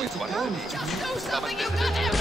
Just do something, you goddamn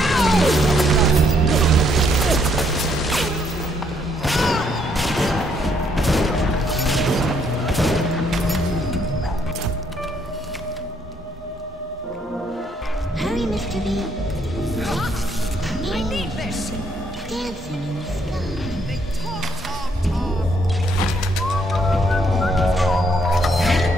Ow!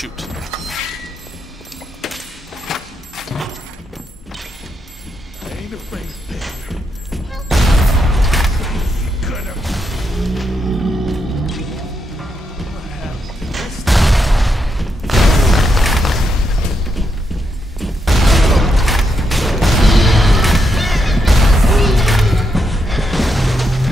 Shoot.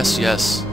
Yes, yes.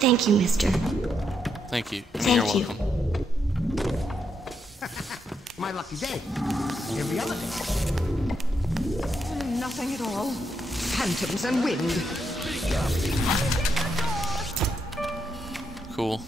Thank you, mister. Thank you. Thank You're you. welcome. My lucky day. In reality. Nothing at all. Phantoms and wind. Cool.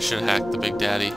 I should have hacked the Big Daddy. Yeah,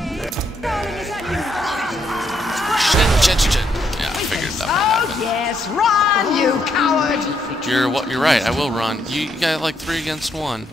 I figured that might Oh, happen. yes, run, you coward! You're what? You're right. I will run. You, you got like three against one.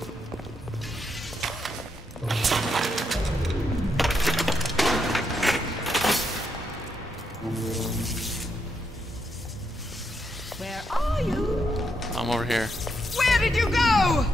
Where are you? I'm over here. Where did you go?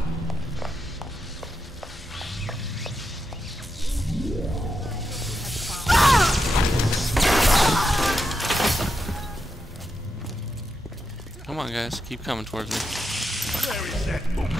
Come on, guys. Keep coming towards me. Where is that book?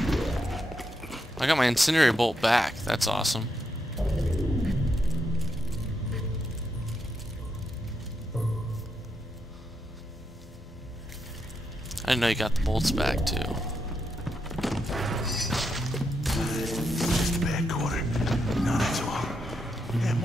I got my incendiary bolt back. That's awesome. I didn't know you got the bolts back too. Bad quarter. Not at all. Am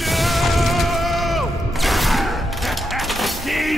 No!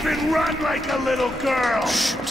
even run like a little girl. Shoot,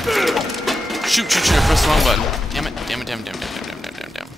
shoot, shoot! shoot, I pressed the wrong button. Damn it! Damn it! Damn it! Damn it! Damn it! Damn it! Damn it!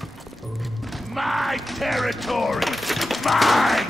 damn My territory. Mine.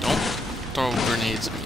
Don't throw grenades at me.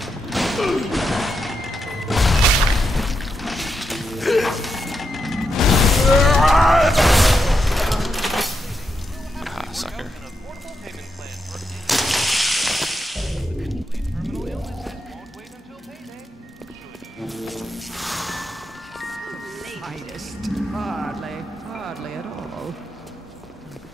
Ah!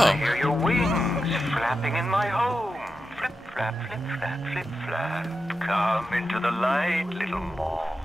Oh. I Oh, hear your wings flapping in my home. Flip, flap, flip, flap, flip, flap. Come into the light, little moth.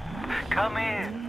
Come in.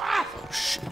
oh shit.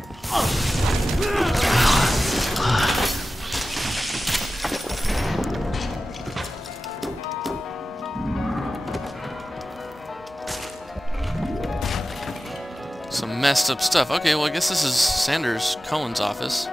Some messed up stuff. Okay, well I guess this is Sanders Cohen's office.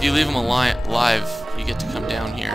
If you leave him alive, you get to come down here,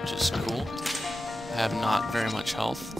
which is cool. I have not very much health.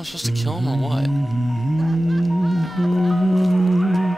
I'm supposed to kill him or what.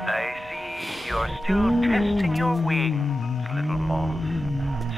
I see you're still testing your wings, little moth.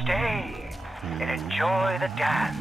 Stay and enjoy the dance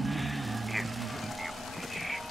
if you wish.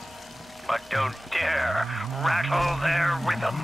But don't dare rattle their rhythm.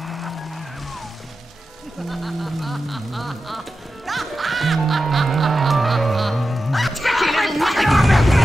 I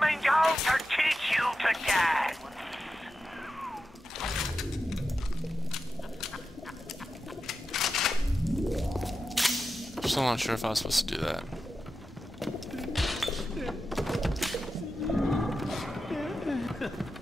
Coming down to teach you to dance. Still not sure if I was supposed to do that.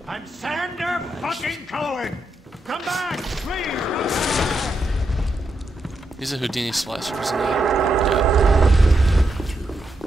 I'm Sander fucking Cohen! Come back, please! Come back! He's a Houdini splicer, isn't he?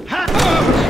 Yeah.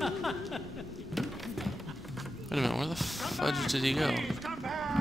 Wait a minute, where the fudge did he go? Back!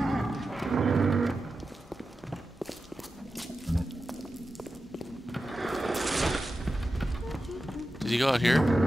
Did he go out here?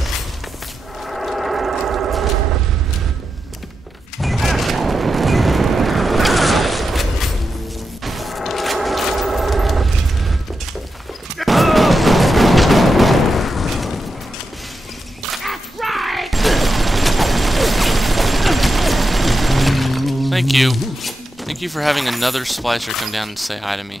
Thank you for having another splicer come down and say hi to me.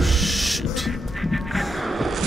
Shoot.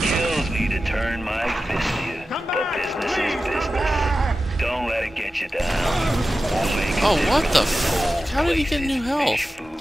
Kills me to turn my fist to you. Come But business Please is come business. back! Don't let it get you down. Won't make a Oh, what the f- How did he get new fish health?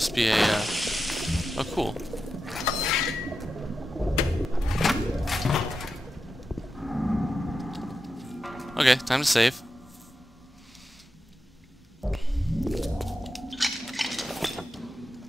Must be a, uh... Oh, cool. Okay, time to save.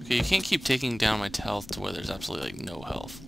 Okay, you can't keep taking down my health to where there's absolutely, like, no health.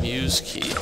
Muse key.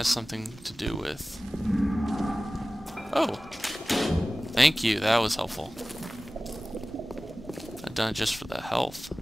Has something to do with... Oh! Thank you, that was helpful. I've done it just for the health.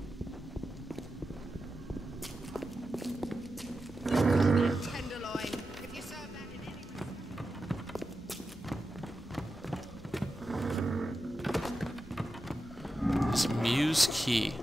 It's Muse Key.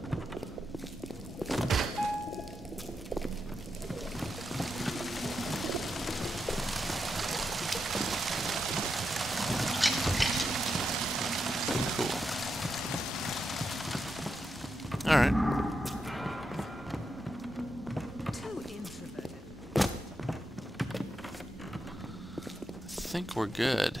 Think we're good.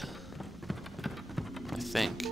I think.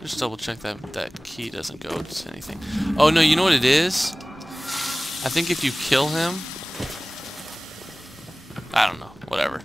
Just double check that that key doesn't go to anything. Oh no, you know what it is? I think if you kill him, I don't know. Whatever.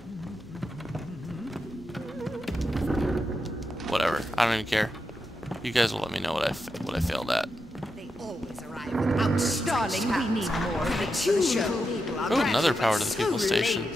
Whatever. I don't even care. You guys will let me know what I f what I failed at. They always arrive without Darling, we need more of these for the show. People are Oh, another power to the people station.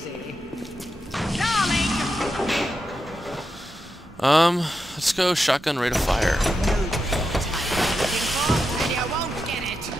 Um, let's go shotgun rate of fire. You won't get it.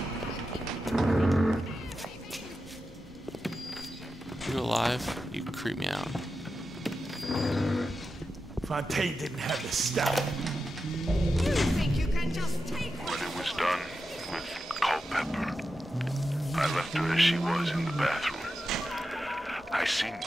You alive? You creep me out. Fontaine didn't have the stuff. You think you can just take When it was done with Culpepper, I left her as she was in the bathroom. I seen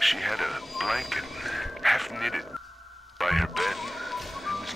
she had a blanket half knitted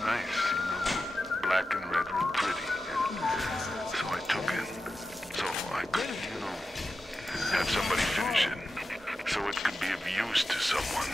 nice, you know, black and red real pretty. So I took it so I could, you know, have somebody finish it so it could be of use to someone.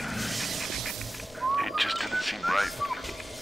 It just didn't seem right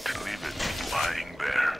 to leave it lying there,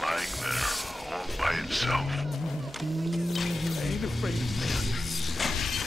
lying there all by itself. I ain't afraid of.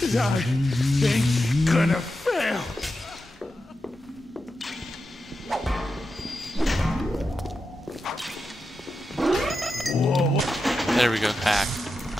Cause I ain't gonna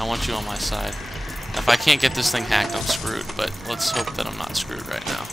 I want you on my side. If I can't get this thing hacked, I'm screwed, but let's hope that I'm not screwed right now.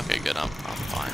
Okay, good, I'm, I'm fine.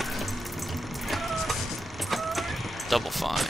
Double fine.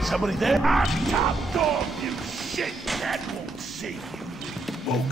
Somebody there? I'm top dog, you shit! That won't save you, spook.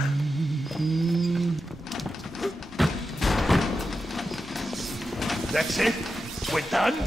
That's it? We're done?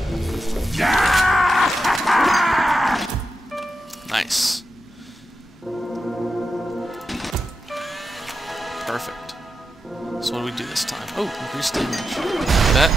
Nice. Perfect. So what do we do this time? Oh, increase damage. That.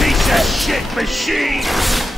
Piece of shit machine!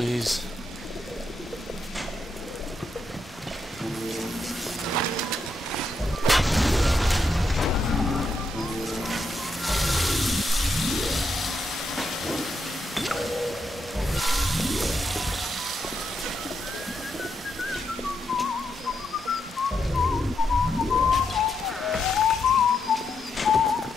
Jeez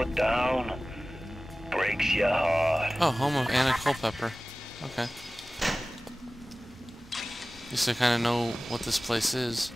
you down? Breaks your heart. Oh, home of Anna Culpepper. Okay. Least I kind of know what this place is.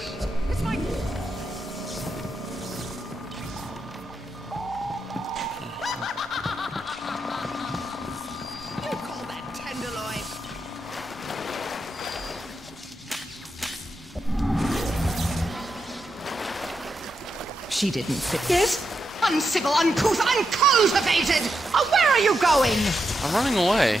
She didn't fit Yes. Uncivil, uncouth, uncultivated! Oh, where are you going? I'm running away.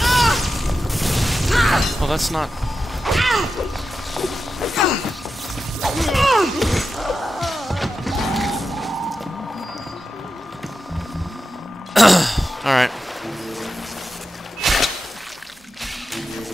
Oh, well, that's not... Alright.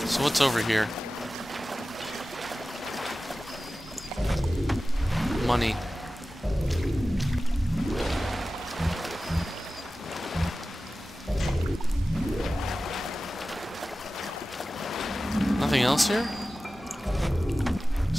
So what's over here?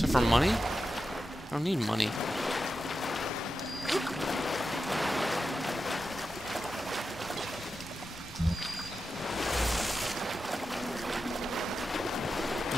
Except for money? I don't need money.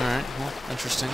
Alright, well, interesting.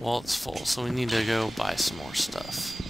Well, it's full, so we need to go buy some more stuff.